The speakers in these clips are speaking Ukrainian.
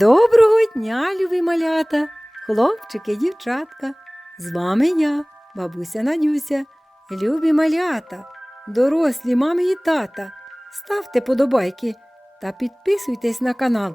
Доброго дня, любі малята, хлопчики, дівчатка. З вами я, бабуся Надюся, любі малята, дорослі мами і тата. Ставте подобайки та підписуйтесь на канал,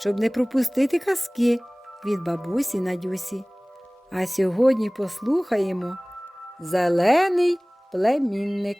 щоб не пропустити казки від бабусі Надюсі. А сьогодні послухаємо Зелений племінник.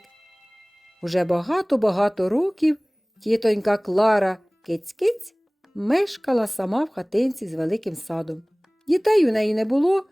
Уже багато-багато років тітонька Клара Киць-Киць мешкала сама в хатинці з великим садом. Дітей у неї не було,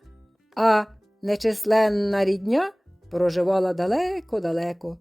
а нечисленна рідня проживала далеко-далеко.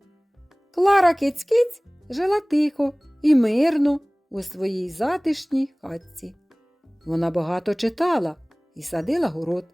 Клара Киць-Киць жила тихо і мирно у своїй затишній хатці. Вона багато читала і садила город,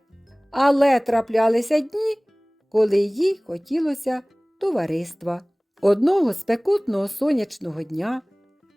але траплялися дні, коли їй хотілося товариства. Одного спекотного сонячного дня,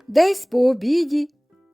десь по обіді,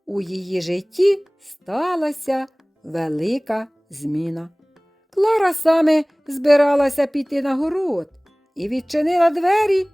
у її житті сталася велика зміна. Клара саме збиралася піти на город і відчинила двері,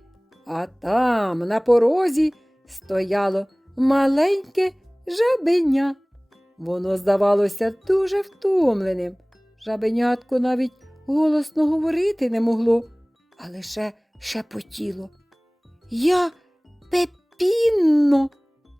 а там на порозі стояло маленьке жабеня. Воно здавалося дуже втомленим. Жабенятко навіть голосно говорити не могло, а лише шепотіло. Я Пепінно,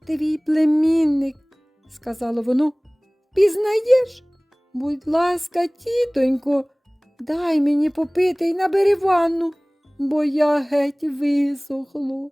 твій племінник, сказало воно. Пізнаєш? Будь ласка, тітонько, дай мені попити й набери ванну, бо я геть висохло.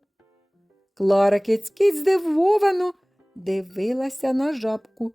Клара кицькиць здивовано дивилася на жабку.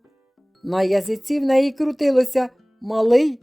На язиці в неї крутилося малий.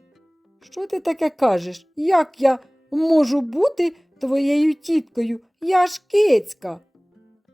Що ти таке кажеш? Як я можу бути твоєю тіткою? Я ж кицька.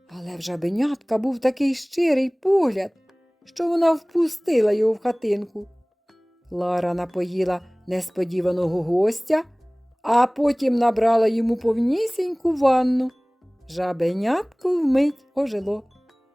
Але в жабенятка був такий щирий погляд, що вона впустила його в хатинку. Клара напоїла несподіваного гостя, а потім набрала йому повнісіньку ванну. Жабенятко вмить ожило.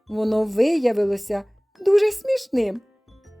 Воно виявилося дуже смішним.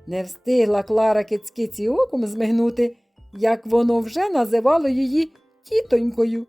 Не встигла Клара кицькиці оком змигнути, як воно вже називало її тітонькою.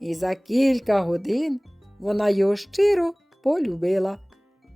І за кілька годин вона його щиро полюбила.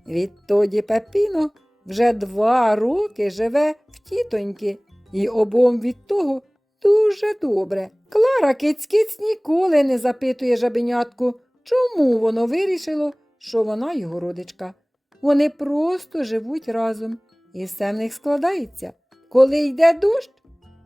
Відтоді Пепіно вже два роки живе в тітоньки, і обом від того дуже добре. Клара кицькиць ніколи не запитує жабенятку, чому воно вирішило, що вона його родичка. Вони просто живуть разом, і все в них складається. Коли йде дощ,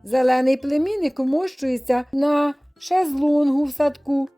зелений племінник вмощується на шезлонгу в садку,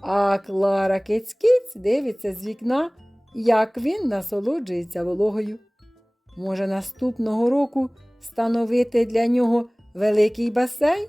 а Клара Кицькиць дивиться з вікна, як він насолоджується вологою. Може, наступного року встановити для нього великий басейн?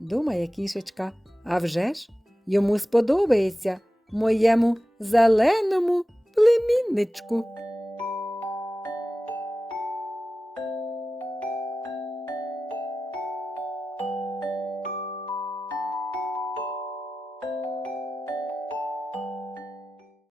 думає кішечка. А вже ж йому сподобається моєму зеленому племінничку.